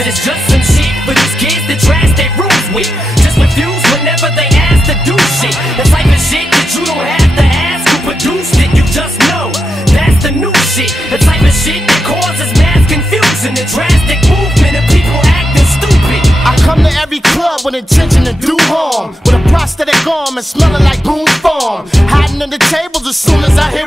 it, it's just some shit for these kids to trash their rooms with. Just refuse whenever they ask to do shit. The type of shit that you don't have to ask who produced it, you just know. That's the new shit. The type of shit that causes mass confusion, the drastic movement of people acting stupid. I come to every club with intention to do harm. With a prosthetic arm and smelling like Boone's Farm. Hiding under tables as soon as I hear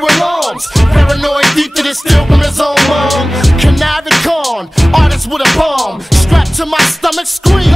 alarms. Paranoid thief that is still from his own mom. Conniving con, artist with a bomb. Strapped to my stomach screaming.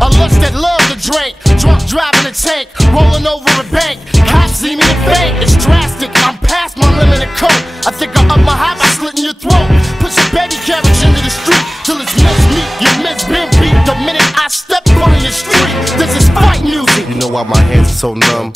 A lust that love to drink. Drunk driving a tank. Rolling over a bank. Cops see me and faint. It's drastic. I'm past my limit of coke. I think I up my high by slitting your throat. Put your baby carriage into the street till it's miss me. You miss been beat the minute I step on your street. This is fight music. You know why my hands are so numb?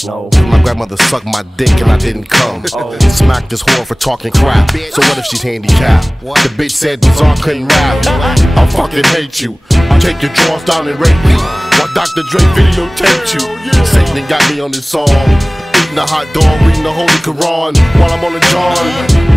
My grandmother sucked my dick and I didn't come. Smacked this whore for talking crap. So what if she's handicapped? The bitch said Bizarre couldn't rap. I fucking hate you. Take your drawers down and rape you. While Dr. Dre videotaped you. Satan got me on this song. Eating a hot dog, reading the Holy Quran while I'm on the John.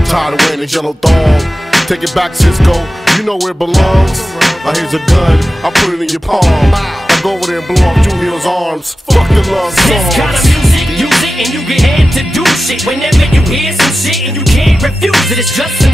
Tired of wearing this yellow thong. Take it back, Sisqo. You know where it belongs. Now here's a gun. I put it in your palm. I go over there and blow Julio's arms. Fuck the love This kind of music, use it and you get head to do shit. Whenever you hear some shit and you can't refuse it, it's just some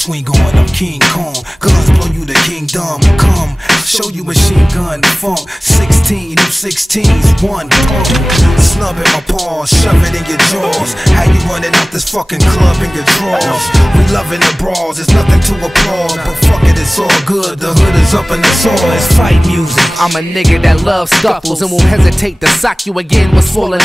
swing on. I'm King Kong, guns blow you the kingdom. Come, show you machine gun funk. 16, you 16s, one pump. Snub in my paws, shove it in your jaws. How you running out this fucking club in your drawers? We loving the brawls, there's nothing to applaud. But fuck it, it's all good. The hood is up in the soil. It's fight music. I'm a nigga that loves scuffles and won't hesitate to sock you again with swollen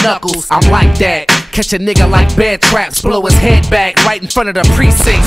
knuckles. I'm like that. Catch a nigga like bear traps, blow his head back right in front of the precinct.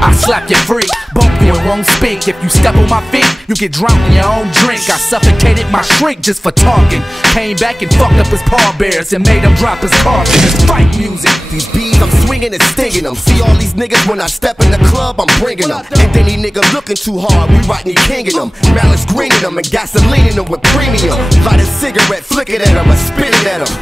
I slap you free, bump you and won't speak. If you step on my feet, you get drowned in your own drink. I suffocated my shrink just for talking. Came back and fucked up his pallbearers and made him drop his caution. It's fight music. These bees, I'm swinging and stinging them. See all these niggas when I step in the club, I'm bringing them. And any nigga looking too hard, we and kinging them. Malice greening them and gasoline in them with premium. Light a cigarette, flick it at him, I spit it at him.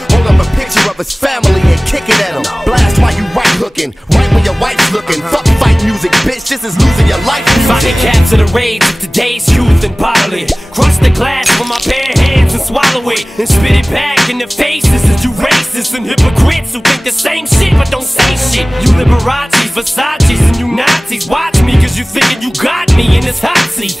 Hold up a picture of his family and kick it at him. Blast while you right hooking, right when your wife's looking. Fuck fight music, bitch, this is losing your life. Finally music. capture the rage of today's youth and it. Crush the glass with my bare hands and swallow it. And spit it back in the faces of you racists and hypocrites who think the same shit but don't say shit. You Liberace's, Versace's, and you Nazis. Watch me cause you thinking you got me in this hot seat.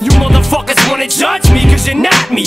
You motherfuckers wanna judge me cause you're not me.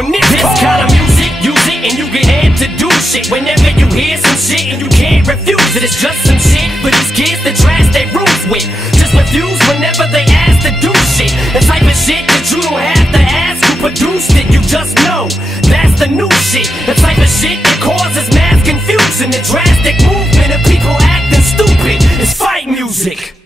doing this. This kind of music, use it and you get amped to do shit. Whenever you hear some shit and you can't refuse it, it's just some shit But these kids that trash their roots with. Just refuse whenever they ask to do shit. The type of shit that you don't have to ask who produced it, you just know. That's the new shit. The type of shit that causes mass confusion. The drastic movement of people acting stupid. It's fight music.